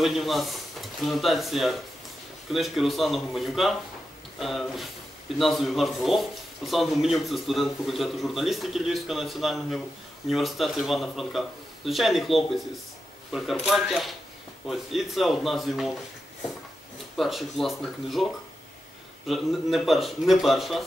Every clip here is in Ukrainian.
Сьогодні в нас презентація книжки Руслана Гуменюка е, під назвою Гарбро. Руслан Гуменюк це студент факультету журналістики Львівського національного університету Івана Франка. Звичайний хлопець із Прикарпаття. І це одна з його перших власних книжок. Вже не- не, перш, не перша,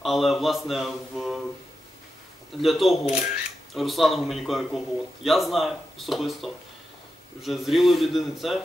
але власне для того Руслана Гуменюка, якого я знаю особисто, вже зрілої людини, це е,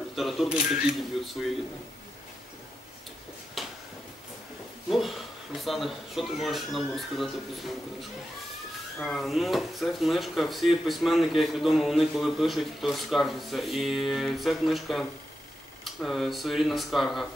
літературний такий дебют своєрідний. Ну, Руслане, що ти можеш нам розказати про свою книжку? А, ну, ця книжка, всі письменники, як відомо, вони коли пишуть, то скаржаться. І ця книжка е, своєрідна скарга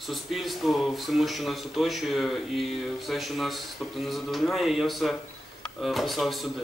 суспільству, всьому, що нас оточує, і все, що нас тобто, не задовольняє, я все е, писав сюди.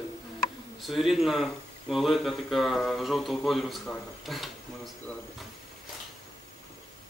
Своєрідна, велика така жовтого кольору скарга, можна сказати.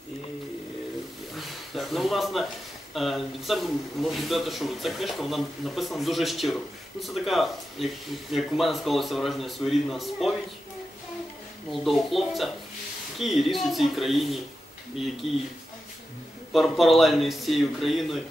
І Так, ну власне, е, від себе можу сказати, що ця книжка вона написана дуже щиро. Ну, це така, як, як у мене склалося враження, своєрідна сповідь молодого хлопця, який ріс у цій країні, який пар- паралельно із цією країною.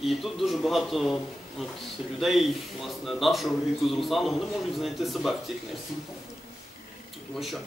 І тут дуже багато от, людей, власне, нашого віку з Русланом, вони можуть знайти себе в цій книжці. Тому що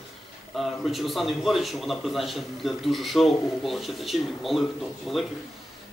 Е, Хоч Руслан і говорить, що вона призначена для дуже широкого кола читачів, від малих до великих.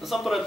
Насамперед,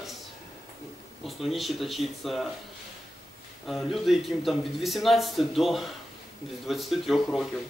основні читачі це е, люди, яким там від 18 до 23 років.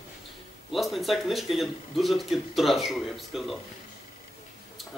Власне, ця книжка є дуже таки трешовою, я б сказав.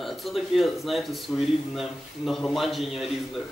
Е, Це таке, знаєте, своєрідне нагромадження різних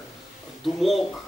думок,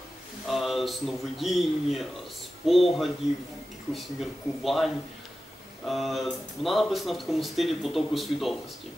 е, сновидінь, спогадів, якихось міркувань. Е, Вона написана в такому стилі потоку свідомості.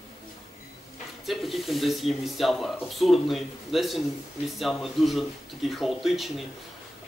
Цей потік він десь є місцями абсурдний, десь він місцями дуже такий хаотичний.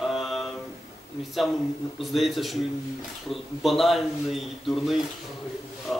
Е, Місцями здається, що він банальний, дурний. Е,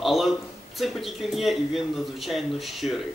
Але цей потік він є і він надзвичайно щирий.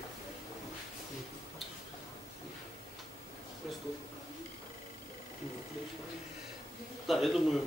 Так, я думаю,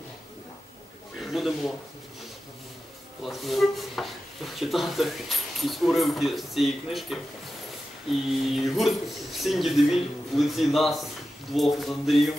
будемо власне читати якісь уривки з цієї книжки. І гурт Сінді Девіль в лиці нас, двох з Андрієм.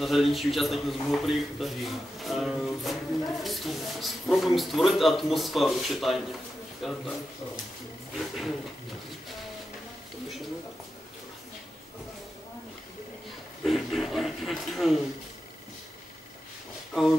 На жаль, інші учасники не змогли приїхати. Е, Спробуємо створити атмосферу читання. так. Але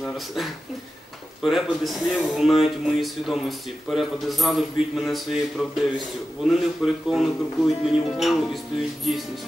зараз. Перепади слів лунають у моїй свідомості, перепади згадок б'ють мене своєю правдивістю. Вони невпорядковано крокують мені в голову і стають дійсністю.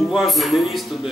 Уважно, не лізь туди.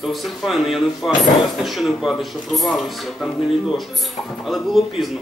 Та все файно, я не впаду. Ясно, що не впадеш, що провалився, там гнилі дошки. Але було пізно.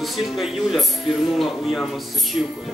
Сусідка Юля пірнула у яму з сечівкою.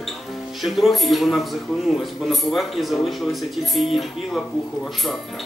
Ще трохи і вона б захлинулась, бо на поверхні залишилася тільки її біла пухова шапка.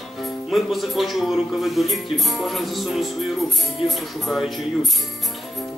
Ми позакочували рукави до ліктів, і кожен засунув свої руки, дівку шукаючи Юльку.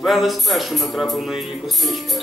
Велес першим натрапив на її косички.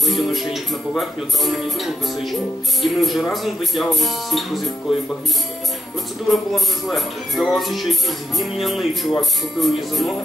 Витягнувши їх на поверхню, дав мені другу косичку, і ми вже разом витягували сусідку усіх рідкої багнюки. Процедура була не з легких. Здавалося, що якийсь гімняний чувак схопив її за ноги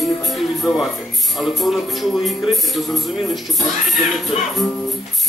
і не хотів віддавати. Але коли ми почули її крики, то зрозуміли, що просто домети.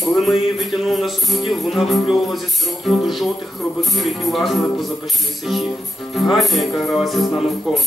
Коли ми її витягнули на суходіл, вона випльовувала зі стравоходу жовтих хробаків, які лазили по запашній сечі. Галя, яка гралася з нами в конки,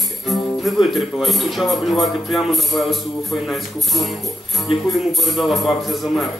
не витерпіла і почала блювати прямо на Велесову файнецьку куртку, яку йому передала бабця з Америки.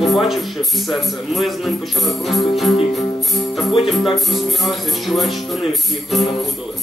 Побачивши все це, ми з ним почали просто хіхікати. Та потім так розсміялися, що не штани від знаходили.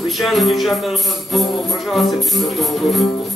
Звичайно, дівчата на нас довго ображалися після того випадку.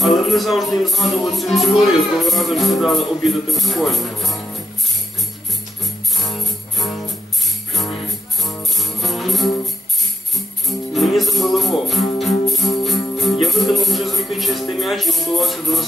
Але ми завжди їм згадували цю історію, коли разом сідали обідати в школі.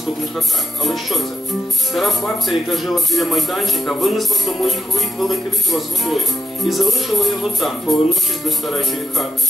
Наступних атак. Але що це? Стара бабця, яка жила біля майданчика, винесла до моїх воріт велике відро з водою і залишила його там, повернувшись до старечої хати.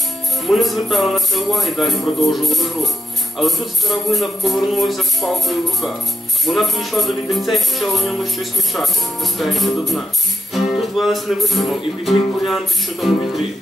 Ми не звертали на це уваги далі продовжували гру. Але тут стара вина повернулася з палкою в руках. Вона підійшла до вітерця і почала в ньому щось мішати, притискаючи до дна. Тут Велес не витримав і підбіг поглянути, що там у вітрі.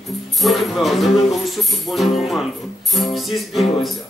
Потім Велес закликав усю футбольну команду. Всі збіглися.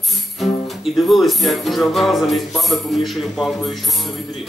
І дивилися, як уже замість баби помішує палкою щось у відрі.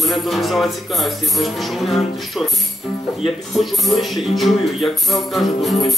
Мене дорізала цікавість, я теж пішов глянути, що. Я підходжу ближче і чую, як Вел каже до.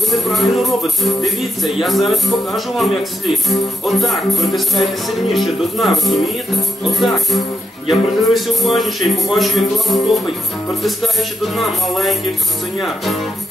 Ви неправильно робите. Дивіться, я зараз покажу вам як слід. Отак, притискайте сильніше до дна, розумієте? Отак. Я придивився уважніше і побачив, як Вел топить, притискаючи до дна маленьких цуценят.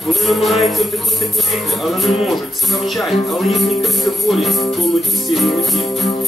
Вони намагаються вдихнути повітря, але не можуть, скавчать, але їхні крики волі тонуть у сірій воді.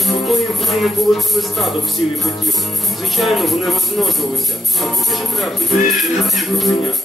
Такої вони не було ціле стадо псів і котів. Звичайно, вони розмножувалися, а подивитися наші кошенят?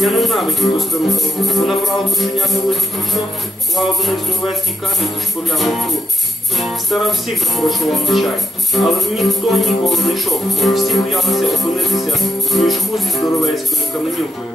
Я ненавидів ту стару дорогу. Вона брала кошенят у великий кружок, клала до них здоровецький камінь і шпурляла в круг. Стара всіх запрошувала на чай, але ніхто ніколи не йшов, всі боялися опинитися в мішку зі здоровецькою каменюкою.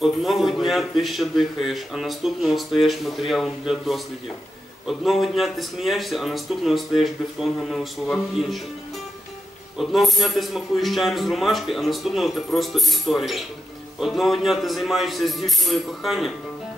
Одного дня ти ще дихаєш, а наступного стаєш матеріалом для дослідів. Одного дня ти смієшся, а наступного стаєш дифтонгами у словах інших. Одного дня ти смакуєш чаєм з ромашки, а наступного ти просто історія. Одного дня ти займаєшся з дівчиною коханням,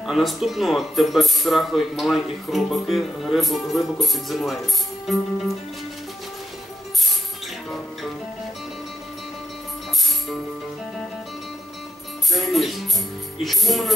а наступного тебе страхають маленькі хробаки глибоко, глибоко під землею.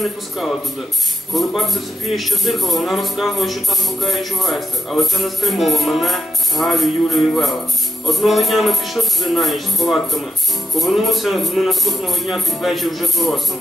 Не пускали туди? Коли бабця Софія ще дихала, вона розказувала, що там гукає чугайстер, але це не стримувало мене, Галю, Юлю і Вела. Одного дня ми пішли туди на ніч з палатками. Повернулися ми наступного дня під вечір вже дорослим.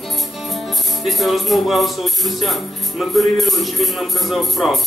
Після розмов Велеса дідуся ми перевірили, чи він нам казав правду.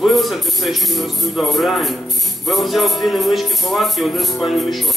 Виявилося те все, що він розповідав, реально. Вел взяв дві невеличкі палатки один спальний мішок.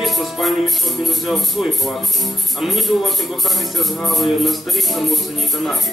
Звісно, спальний мішок він взяв в свою палатку. А мені довелося кохатися з Галею на старій замурзаній канаті.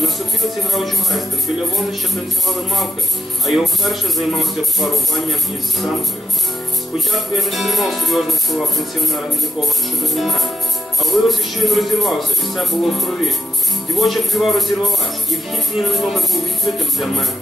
На сопілці грав чугайстер, біля вогнища танцювали мавки, а я вперше займався паруванням із самкою. Спочатку я не сприймав серйозні слова пенсіонера Мілякова щодо мене, а виявилося, що він розірвався, і все було в крові. Дівоча пліва розірвалась, і вхід її номер був відкритим для мене.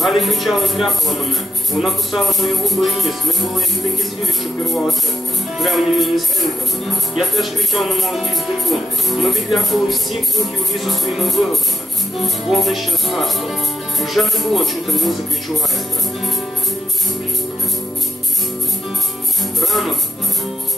Галя кричала і тряпала мене. Вона кусала мої губи і ніс. Ми були як дикі звірі, що керувалися древніми інстинктами. Я теж кричав на мов із дикун. Ми відлякували всіх духів лісу своїми вигуками. Вогнище згасло. Вже не було чути музики чугайстра. Ранок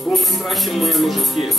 був найкращим в моєму житті.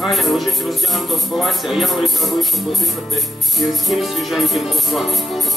Галя лежить роздягнута в палаці, а я горіка вийшов подихати гірським свіженьким озвам.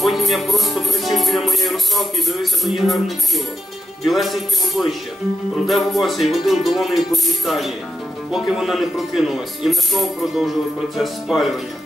Потім я просто присів біля моєї русалки і дивився на її гарне тіло. Білесеньке обличчя, руде волосся і водив долоною по її талії, поки вона не прокинулась, і ми знову продовжили процес спалювання.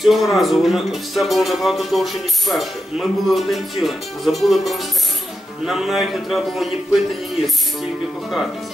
Цього разу воно все було набагато довше, ніж перше. Ми були одним цілим, забули про все. Нам навіть не треба було ні пити, ні їсти, тільки кохатись.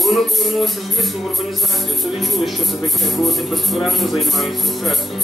Коли ми повернулися з лісу в урбанізацію, то відчули, що це таке, коли ти безперервно займаєшся сексом.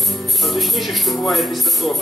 А точніше, що буває після того.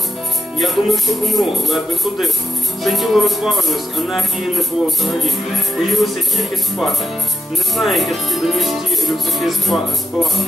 Я думав, що помру, ледве ходив. Все тіло розвалилось, енергії не було взагалі. Хотілося тільки спати. Не знаю, як я тоді доніс рюкзаки з па- палатками.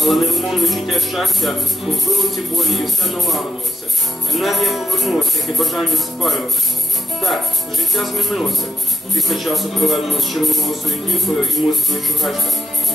Але невимовне відчуття щастя вбило ці болі і все налагодилося. Енергія повернулася, як і бажання спалювати. Так, життя змінилося після часу проведеного з червоновосою дівкою і музикою чугайська.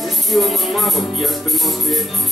Зі співами мавок я сприймав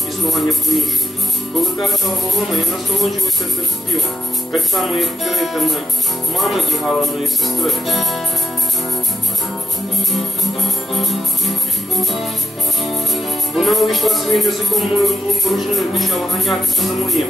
існування по-іншому. Коли картала ворона, я насолоджувався цим співом, так само, як криками мами і Галаної сестри. Вона увійшла своїм язиком мою порожнину і почала ганятися за моїм.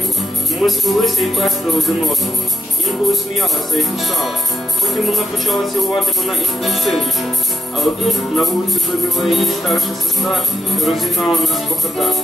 Ми сплелися і пестили один одного. Інколи сміялася і кусала. Потім вона почала цілувати мене інтенсивніше. Але тут на вулиці вибігла її старша сестра і розігнала нас по хатах.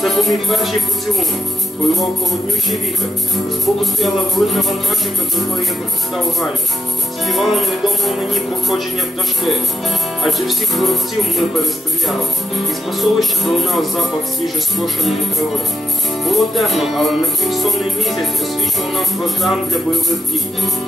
Це був мій перший поцілунок. Поював холоднючий вітер. Збоку стояла велика вантажівка, до якої я притискав Галю. Співали невідомого мені походження пташки. Адже всіх горобців ми перестріляли. Із пасовища долинав запах свіжоскошеної трави. Було темно, але напівсонний місяць освічував нам плацдарм для бойових дій.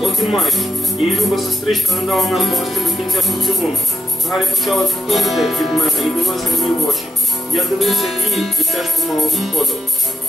От і майже. Її люба сестричка не дала нам довести до кінця поцілунку. Галя почала відходити від мене і дивилася мені в очі. Я дивився її і теж помалу відходив.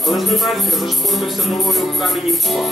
Але зненацька зашпортився ногою в камені впав.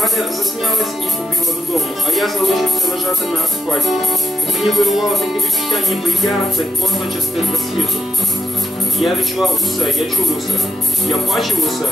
Галя засміялась і побігла додому, а я залишився лежати на асфальті. Мені вирувало таке відчуття, ніби я це кожна частинка світу. Я відчував усе, я чув усе, я бачив усе,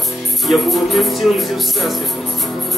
я був одним цілим зі всесвітом.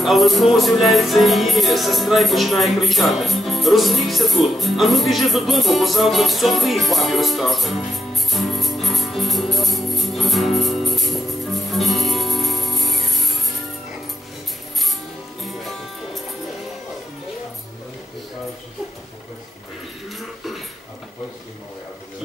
Але знову з'являється її сестра і починає кричати: Розлігся тут, а ну біжи додому, бо завтра все твої папі розкажу.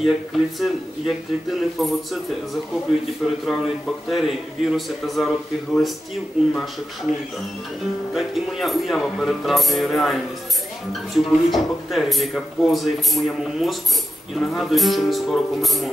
Як, кліцин, як клітини фагоцити захоплюють і перетравлюють бактерії, віруси та зародки глистів у наших шлунках, так і моя уява перетравлює реальність, цю болючу бактерію, яка повзає по моєму мозку і нагадує, що ми скоро помремо.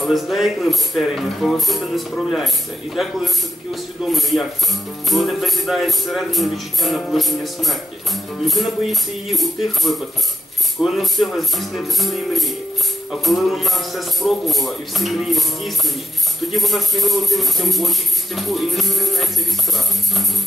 Але з деякими бактеріями фагоцити не справляються. І деколи я все-таки усвідомлюю, як це. Коли тебе з'їдає зсередини відчуття наближення смерті. Людина боїться її у тих випадках, коли не встигла здійснити свої мрії. А коли вона все спробувала і всі мрії здійснені, тоді вона сміливо дивиться в очі кістяку і не зміниться від страху.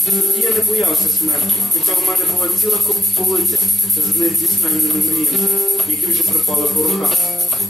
Тоді я не боявся смерті, хоча в мене була ціла полиця з нездійсненними мріями, які вже припали по руках.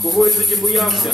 Кого я тоді боявся?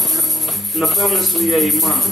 Напевне, своєї мами.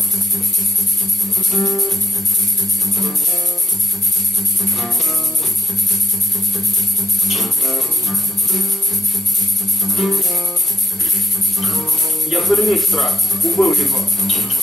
Я переміг страх, убив його.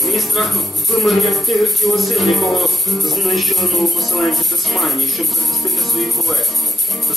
Мій страх вимер як тигр тілосин, якого знищили новопоселенці Тасманії, щоб захистити своїх колег.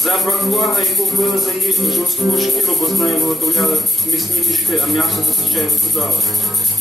Зебра квага, яку вбили за її жорстку шкіру, бо з нею виготовляли місні мішки, а м'ясо зазвичай викидали.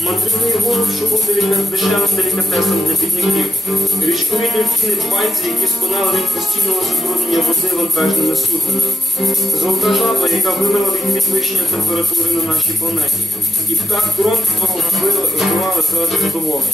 Мандрівний голуб, що був дешевим делікатесом для бідняків. Річкові дельфіни пальці, які сконали від постійного забруднення води вантажними суднами. Золота жаба, яка вимила від підвищення температури на нашій планеті. І птах вбили- вбивали заради задоволення.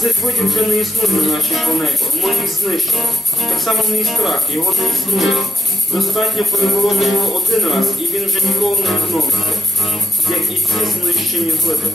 Цих видів вже не існує на нашій планеті. Ми їх знищили. Так само мій страх, його не існує. Достатньо перебороти його один раз, і він вже ніколи не відновиться. Як і ті знищені види.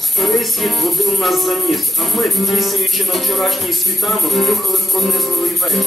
Старий світ водив нас за ніс, а ми, тісяючи на вчорашній світанок, нюхали пронизливий вечір.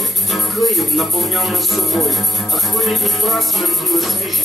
Київ наповняв нас собою, а хвилі Дніпра смерділи свіжі.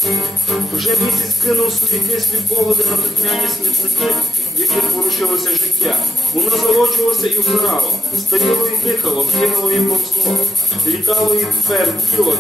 Вже місяць кинув свої кислі погляди на духмяні смітники, в яких ворушилося життя. Воно зароджувалося і вмирало, старіло і дихало, бігало і повзло, літало і перділо.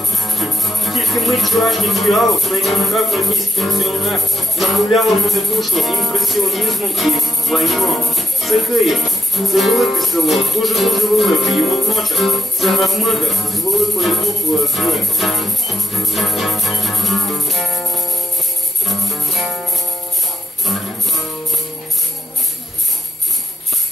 Тільки мить вчорашніх фіалок, на грав якийсь пенсіонер, нагуляла мою душу імпресіонізмом і лайном. Це Київ, це велике село, дуже-дуже велике, і водночас це гармида з великої букви Г.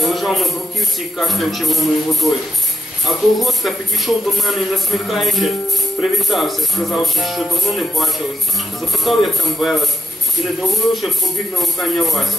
я лежав на бруківці і кашляв червоною водою. А колготка підійшов до мене і насміхаючи, привітався, сказавши, що давно не бачились, запитав, як там Велес, і не договоривши, побіг на гукання Васі.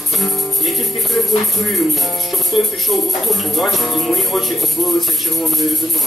Я тільки крикнув відповів йому, щоб той пішов у ту побачив, і мої очі облилися червоною рідиною.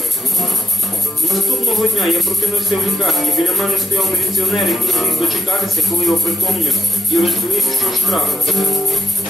Наступного дня я прокинувся в лікарні. Біля мене стояв міліціонер, який міг дочекатися, коли його притомнів, і розповів, що трапилося.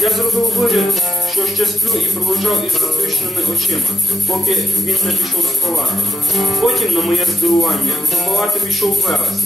Я зробив вигляд, що ще сплю і пролежав із заплющеними очима, поки він не пішов з палати. Потім, на моє здивування, до палати пішов Велес.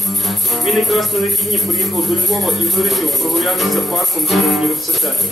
Він якраз на вихідні приїхав до Львова і вирішив прогулятися парком до університету.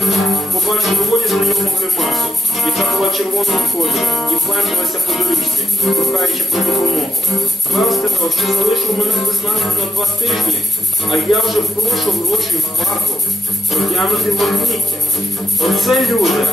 Побачив доволі знайому гримасу, яка була червоного кольору, і пленталася по доріжці, прохаючи про допомогу. Велес сказав, що залишив мене без на два тижні, а я вже прошу гроші в парку протягнути логніття. Оце люди.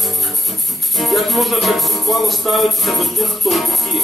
Як можна так зухвало ставитися до тих, хто в буті?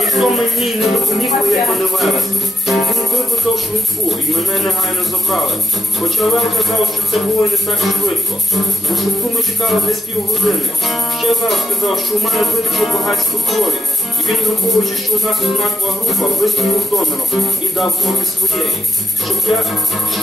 Ніхто мені не допоміг, бо я мене. Він викликав швидку і мене негайно забрали. Хоча Лев казав, що це було не так швидко. Бо швидку ми чекали десь півгодини. Ще Лев сказав, що у мене виникло багатство крові. І він, враховуючи, що у нас однакова група, виступив донором і дав крові своєї. Щоб я,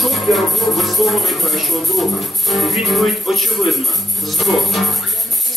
що б я робив без свого найкращого друга? Відповідь очевидна. Здох.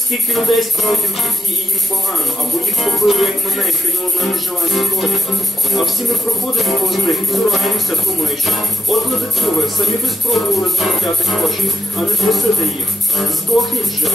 Скільки людей справді в житті і їм погано, або їх побили, як мене, і кинули на виживання долі. А всі ми проходимо повз них і цураємося, думаючи, от ви до цього, самі би спробували заробляти гроші, а не просити їх. Здохніть же.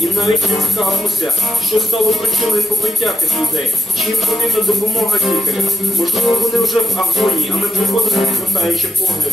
І навіть не цікавимося, що стало причиною побиття тих людей, чи їм потрібна допомога лікаря. Можливо, вони вже в агонії, а ми приходимо, звертаючи погляди.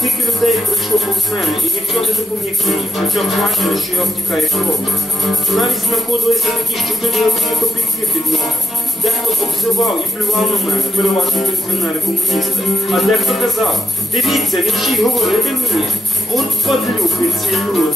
Скільки людей прийшло повз мене, і ніхто не допоміг мені, хоча б бачили, що я втікаю кров. Навіть знаходилися такі, що кинули мені копійки під ноги. Дехто обзивав і плював на мене, переважно пенсіонери комуністи. А дехто казав, дивіться, він ще говорити мені. От падлюки ці люди.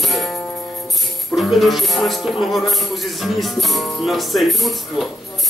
Прокинувшись наступного ранку зі змісту на все людство,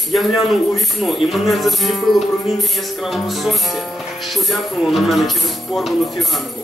я глянув у вікно і мене засліпило проміння яскравого сонця, що ляпнуло на мене через порвану фіранку.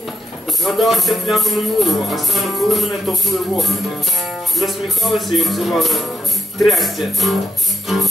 Згадалася пляну минулого, а саме коли мене топили вогники. Насміхалися і обзивали трястя.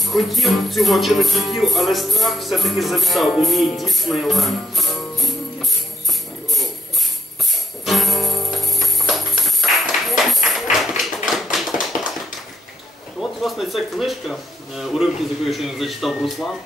Хотів цього чи не хотів, але страх все-таки завітав у мій дійсний лен. Ця книжка, е, уривки, з якої щойно зачитав Руслан.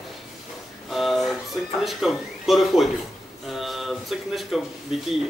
Е, Це книжка переходів. Е, Це книжка, в якій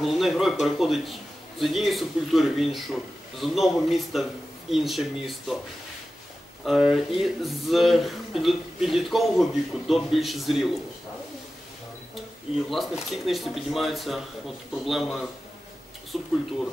головний герой переходить з однієї субкультури в іншу, з одного міста в інше місто. І з підліткового віку до більш зрілого. І, власне, в цій книжці піднімаються от, проблеми субкультури.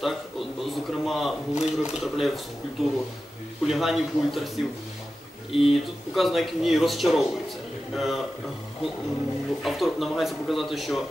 Так, зокрема, герой потрапляє в субкультуру хуліганів, ультрасів. І тут показано, як він розчаровується. Е, м, Автор намагається показати, що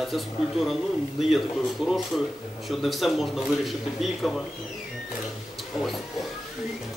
е, ця субкультура ну, не є такою хорошою, що не все можна вирішити бійками. Ось.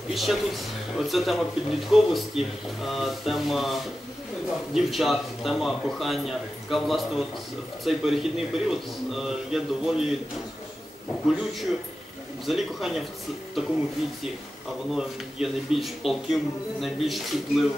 І ще тут оця тема підлітковості, е, тема дівчат, тема кохання, яка власне от в цей перехідний період є доволі болючою. Взагалі кохання в в такому віці, а воно є найбільш палким, найбільш чутливим.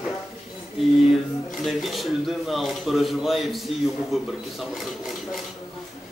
І найбільше людина переживає всі його виборки саме в такому віці.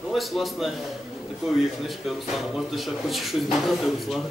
Ну ось, власне, такою є книжка Руслана. Може, ти ще хочеш щось додати, Руслан?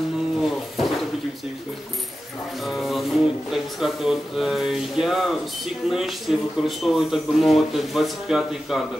Ну, Що ти хотів цією книжкою? Е, Ну, так би сказати, от е, я в цій книжці використовую, так би мовити, 25-й кадр.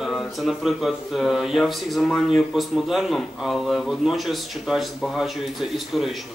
Е, Це, наприклад, е, я всіх заманюю постмодерном, але водночас читач збагачується історично.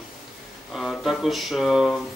Е, Також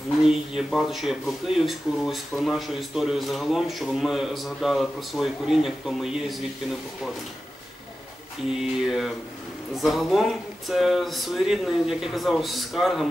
в ній є багато що є про Київську Русь, про нашу історію загалом, щоб ми згадали про свої коріння, хто ми є і звідки ми походимо. І загалом це своєрідний, як я казав, скарга,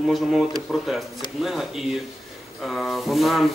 можна мовити протест. Ця книга, і вона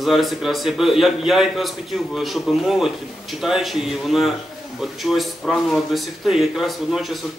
зараз якраз я я, якраз хотів, би, щоб молодь, читаючи її, вона от чогось прагнула досягти. Якраз водночас от,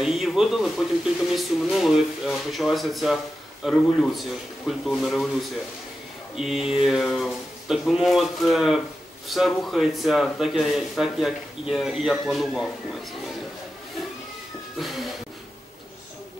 е, її видали, потім кілька місяців минуло, і е, почалася ця революція, культурна революція. І е, так би мовити, все рухається так, я- так як я, і я планував.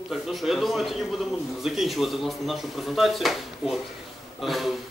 Так, ну що, я думаю, тоді будемо закінчувати власне нашу презентацію. От. Е,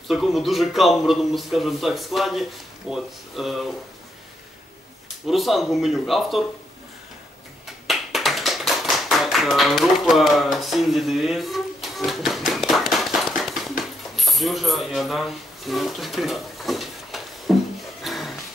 в такому дуже камерному, скажімо так, складі. От. Е, Руслан Гуменюк, автор. Так, е, група Сінді Девіт. Дюжа і Адам.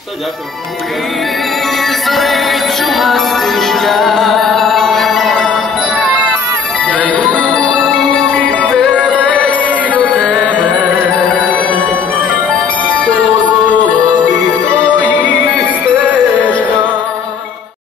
Та дякую. Серед чума